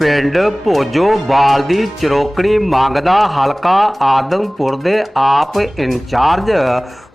ਪਿੰਡ ਭੋਜੋ ਬਾਲ ਦੀ ਚਰੋਕੜੀ ਮੰਗਦਾ ਹਲਕਾ ਆਦਮਪੁਰ ਦੇ ਆਪ ਇੰਚਾਰਜ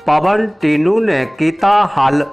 ਪਵਨ ਟੀਨੂ ਨੇ ਕੀਤਾ ਹੱਲ।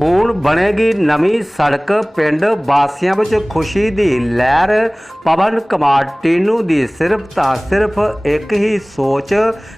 ਹੁਣ ਬਣੇਗੀ ਨਵੀਂ ਸੜਕ। ਪਿੰਡ ਵਾਸੀਆਂ ਵਿੱਚ ਖੁਸ਼ੀ ਦੀ ਲਹਿਰ। ਪਵਨ ਕੁਮਾਰ ਟੀਨੂ ਦੀ ਸਿਰਫ ਤਾਂ ਸਿਰਫ ਇੱਕ ਹੀ ਸੋਚ,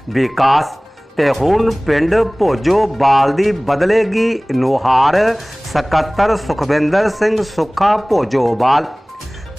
ਵਿਕਾਸ। ਤੇ ਹੁਣ ਪਿੰਡ ਭੋਜੋ ਬਾਲ ਦੀ ਬਦਲੇਗੀ ਨੁਹਾਰ। ਸਕੱਤਰ ਸੁਖਵਿੰਦਰ ਸਿੰਘ ਸੁੱਖਾ ਭੋਜੋ ਬਾਲ।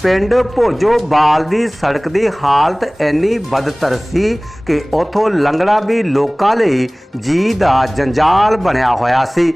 ਪਿੰਡ ਭੋਜੋ ਬਾਲ ਦੀ ਸੜਕ ਦੀ ਹਾਲਤ ਇੰਨੀ ਬਦਤਰ ਸੀ ਕਿ ਉਥੋਂ ਲੰਘਣਾ ਵੀ ਲੋਕਾਂ ਲਈ ਜੀ ਦਾ ਜੰਜਾਲ ਬਣਿਆ ਹੋਇਆ ਸੀ।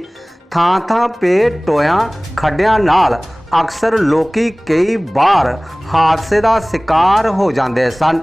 ਥਾਂ ਥਾਂ ਪੇ ਟੋਇਆਂ ਖੱਡਿਆਂ ਨਾਲ ਅਕਸਰ ਲੋਕੀ ਕਈ ਵਾਰ ਹਾਦਸੇ ਦਾ ਸ਼ਿਕਾਰ ਹੋ ਜਾਂਦੇ ਸਨ।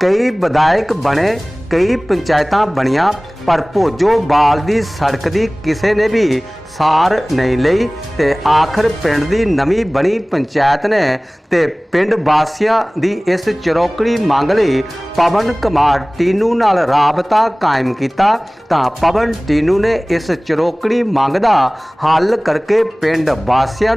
ਕਈ ਵਿਧਾਇਕ ਬਣੇ ਕਈ ਪੰਚਾਇਤਾਂ ਬਣੀਆਂ, ਪਰ ਭੋਜੋ ਬਾਲ ਦੀ ਸੜਕ ਦੀ ਕਿਸੇ ਨੇ ਵੀ ਸਾਰ ਨਹੀਂ ਲਈ ਤੇ ਆਖਰ ਪਿੰਡ ਦੀ ਨਵੀਂ ਬਣੀ ਪੰਚਾਇਤ ਨੇ ਤੇ ਪਿੰਡ ਵਾਸੀਆਂ ਦੀ ਇਸ ਚਰੋਕੜੀ ਮੰਗ ਲਈ ਪਵਨ ਕੁਮਾਰ ਟੀਨੂ ਨਾਲ ਰਾਬਤਾ ਕਾਇਮ ਕੀਤਾ। ਤਾਂ ਪਵਨ ਟੀਨੂ ਨੇ ਇਸ ਚਰੋਕੜੀ ਮੰਗ ਦਾ ਹੱਲ ਕਰਕੇ ਪਿੰਡ ਵਾਸੀਆਂ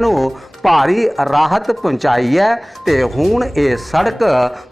ਨੂੰ ਭਾਰੀ ਰਾਹਤ ਪਹੁੰਚਾਈ ਹੈ ਤੇ ਹੁਣ ਇਹ ਸੜਕ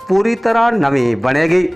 ਪੂਰੀ ਤਰ੍ਹਾਂ ਨਵੀਂ ਬਣੇਗੀ।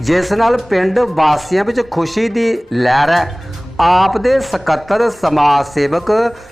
ਜਿਸ ਨਾਲ ਪਿੰਡ ਵਾਸੀਆਂ ਵਿੱਚ ਖੁਸ਼ੀ ਦੀ ਲਹਿਰ ਹੈ। ਆਪ ਦੇ ਸਕੱਤਰ ਸਮਾਜ ਸੇਵਕ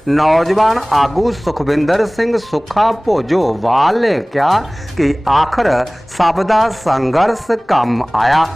ਨੌਜਵਾਨ ਆਗੂ ਸੁਖਵਿੰਦਰ ਸਿੰਘ ਸੁੱਖਾ ਭੋਜੋਵਾਲ ਨੇ ਕਿਹਾ ਕਿ ਆਖਰ ਸਭ ਦਾ ਸੰਘਰਸ਼ ਕੰਮ ਆਇਆ।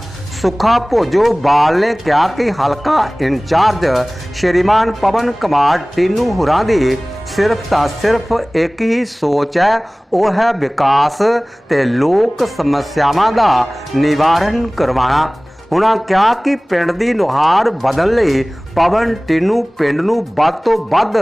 ਸੁੱਖਾ ਭੋਜੋਵਾਲ ਨੇ ਕਿਹਾ ਕਿ ਹਲਕਾ ਇੰਚਾਰਜ ਸ਼੍ਰੀਮਾਨ ਪਵਨ ਕੁਮਾਰ ਟੀਨੂ ਹੁਰਾਂ ਦੀ ਸਿਰਫ ਤਾਂ ਸਿਰਫ ਇੱਕ ਹੀ ਸੋਚ ਹੈ, ਉਹ ਹੈ ਵਿਕਾਸ ਤੇ ਲੋਕ ਸਮੱਸਿਆਵਾਂ ਦਾ ਨਿਵਾਰਨ ਕਰਵਾਉਣਾ। ਉਹਨਾਂ ਕਿਹਾ ਕਿ ਪਿੰਡ ਦੀ ਨੁਹਾਰ ਬਦਲ ਲਈ ਪਵਨ ਟੀਨੂ ਪਿੰਡ ਨੂੰ ਵੱਧ ਤੋਂ ਵੱਧ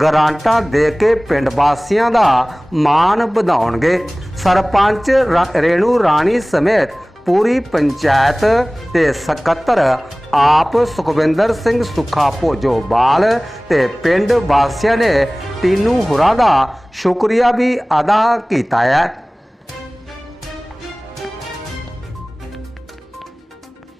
ਗਰਾਂਟਾਂ ਦੇ ਕੇ ਪਿੰਡ ਵਾਸੀਆਂ ਦਾ ਮਾਣ ਵਧਾਉਣਗੇ। ਸਰਪੰਚ ਰੇਣੂ ਰਾਣੀ ਸਮੇਤ ਪੂਰੀ ਪੰਚਾਇਤ ਤੇ ਸਕੱਤਰ ਆਪ ਸੁਖਵਿੰਦਰ ਸਿੰਘ ਸੁੱਖਾ ਭੋਜੋਵਾਲ ਤੇ ਪਿੰਡ ਵਾਸੀਆਂ ਨੇ ਟੀਨੂ ਹੁਰਾਂ ਦਾ ਸ਼ੁਕਰੀਆ ਵੀ ਅਦਾ ਕੀਤਾ ਹੈ।